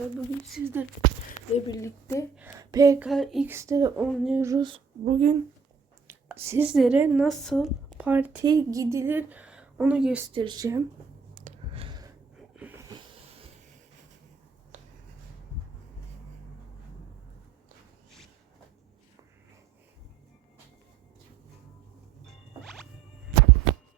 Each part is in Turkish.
Bugün sizlerle birlikte PKX'de oynuyoruz. Bugün sizlere nasıl partiye gidilir onu göstereceğim.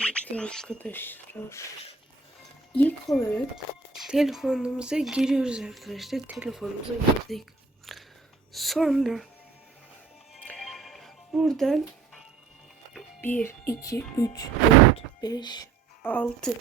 Evet arkadaşlar. İlk olarak telefonumuza giriyoruz arkadaşlar. Telefonumuza girdik. Sonra buradan 1, 2, 3, 4, 5, 6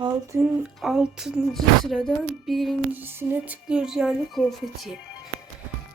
altın, altıncı sıradan birincisine tıklıyoruz yani konfeti.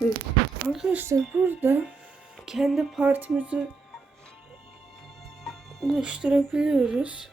Evet. Arkadaşlar burada kendi partimizi oluşturabiliyoruz.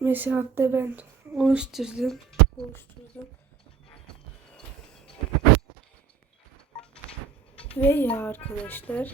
Mesela hatta ben oluşturdum. Oluşturdum. Veya arkadaşlar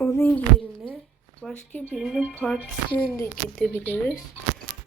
onun yerine başka birinin partisine de gidebiliriz.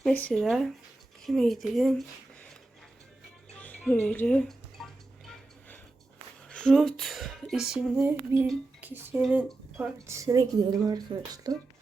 Mesela kime gidelim? Şöyle Ruth isimli bir kişinin partisine gidelim arkadaşlar.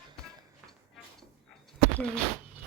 Ha,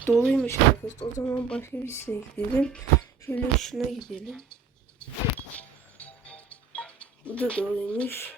Doluymuş arkadaşlar. O zaman başka birisine gidelim. Şöyle şuna gidelim. Bu da doluymuş.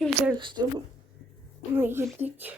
Evet arkadaşlar bu- buna girdik.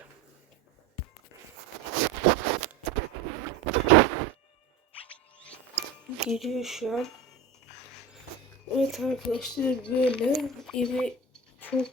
Giriyor şu an. Evet arkadaşlar böyle evi çok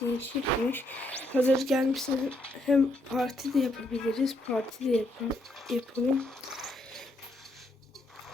değişikmiş. Hazır gelmişseniz hem parti de yapabiliriz. Parti de yap yapalım.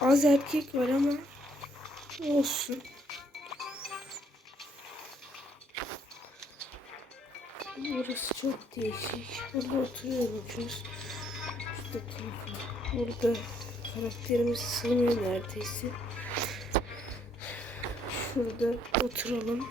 Az erkek var ama olsun. Burası çok değişik. Burada oturuyormuşuz. Telefon. Burada karakterimiz sığmıyor neredeyse. Şurada oturalım.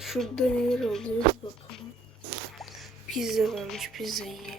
Şurada neler oluyor bakalım. Pizza varmış pizza yiyelim.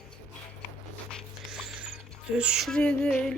Böyle Şuraya da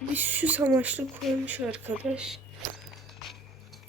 bir süs amaçlı koymuş arkadaş.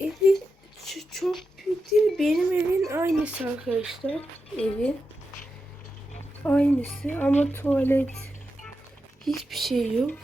Evi çok büyük değil. Benim evin aynısı arkadaşlar. Evi. Aynısı ama tuvalet hiçbir şey yok.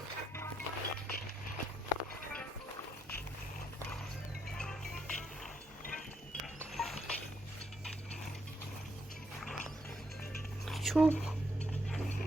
Çok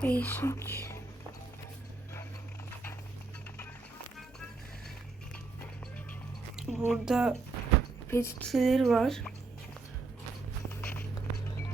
değişik. Burada peçeteleri var.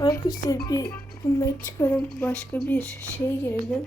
Arkadaşlar bir bunları çıkarın başka bir şeye girelim.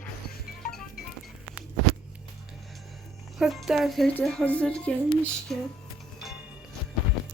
Hatta arkadaşlar hazır gelmişken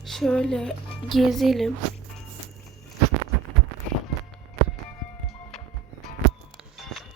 şöyle gezelim.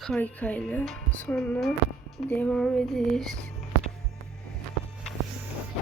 Kaykayla sonra devam ederiz.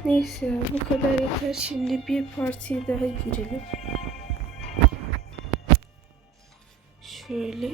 Neyse bu kadar yeter. Şimdi bir partiye daha girelim. Şöyle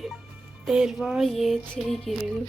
Erva YT'ye girelim.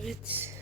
Evet.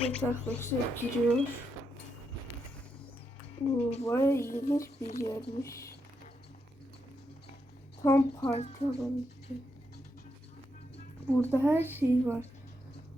Evet arkadaşlar giriyor. Baya ilginç bir yermiş. Tam parti alanı. Burada her şey var.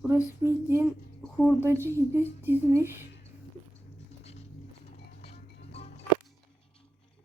Burası bildiğin hurdacı gibi dizmiş.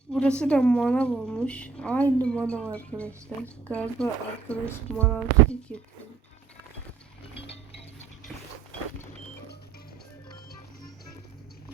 Burası da manav olmuş. Aynı manav arkadaşlar. Galiba arkadaş manavcılık yapıyor.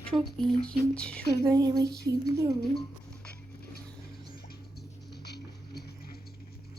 Çok ilginç. Şuradan yemek yiyebiliyor muyum?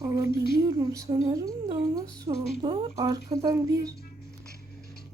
Alabiliyorum sanırım da nasıl oldu? Arkadan bir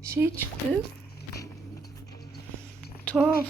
şey çıktı. Tuhaf.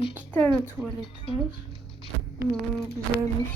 İki tane tuvalet var. Hmm, güzelmiş.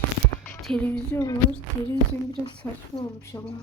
Televizyon var. Televizyon biraz saçma olmuş ama.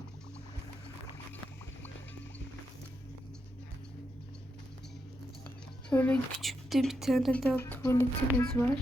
Şöyle küçük de bir tane daha tuvaletimiz var.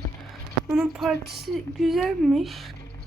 Bunun partisi güzelmiş.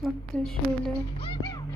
Hatta şöyle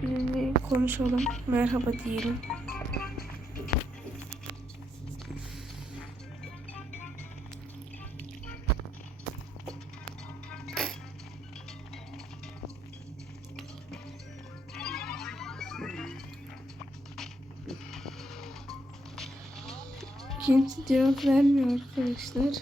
biriyle konuşalım. Merhaba diyelim. Kimse cevap vermiyor arkadaşlar.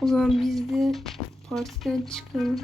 O zaman biz de partiden çıkalım.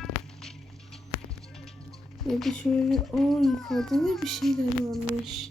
Ya da şöyle o yukarıda da bir şeyler varmış.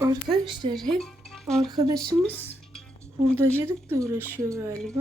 Arkadaşlar hep arkadaşımız hurdacılıkla uğraşıyor galiba.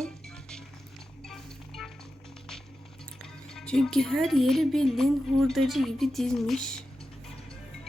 Çünkü her yeri bildiğin hurdacı gibi dizmiş.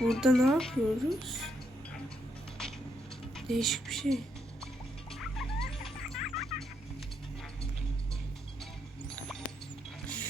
Burada ne yapıyoruz? Değişik bir şey.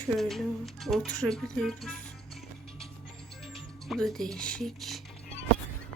Şöyle oturabiliyoruz. Bu da değişik.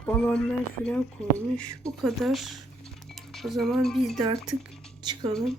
Balonlar falan koymuş. Bu kadar. O zaman biz de artık çıkalım.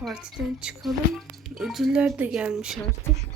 Partiden çıkalım. Ödüller de gelmiş artık.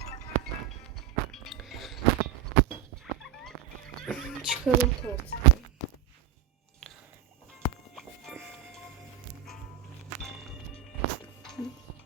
Çıkalım partiden.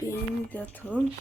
Beğeni de atalım.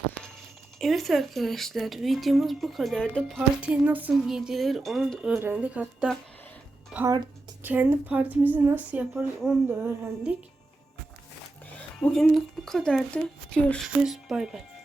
Evet arkadaşlar videomuz bu kadardı. Parti nasıl gidilir onu da öğrendik. Hatta part, kendi partimizi nasıl yaparız onu da öğrendik. Bugünlük bu kadardı. Görüşürüz. Bay bay.